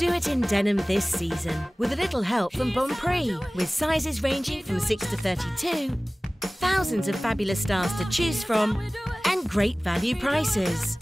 Do it in denim this season with a little help from Bonprix. With sizes ranging from 6 to 32, thousands of fabulous styles to choose from, and great value prices.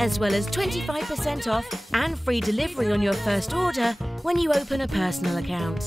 As well as 25% off and free delivery on your first order when you open a personal account.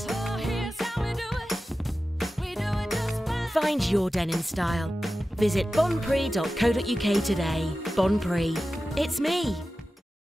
Find your denim style. Visit bonprix.co.uk today. Bonprix, It's me.